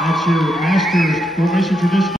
That's your Masters formation tradition.